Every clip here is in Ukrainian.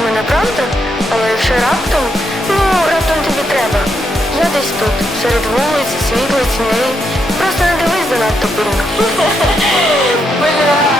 правда? Але якщо раптом, ну раптом тобі треба. Я десь тут, серед вулиць, світла, тіней. Просто не дивись занадто пильно. Бля.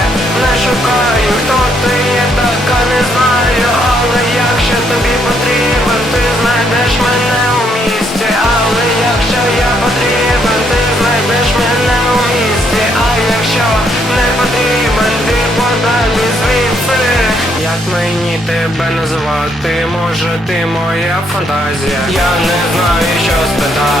Мені тебе назвати, може ти моя фантазія? Я не знаю, що спитати,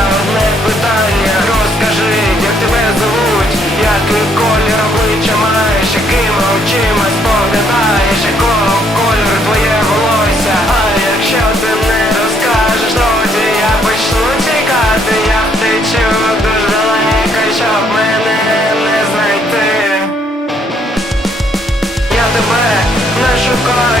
took our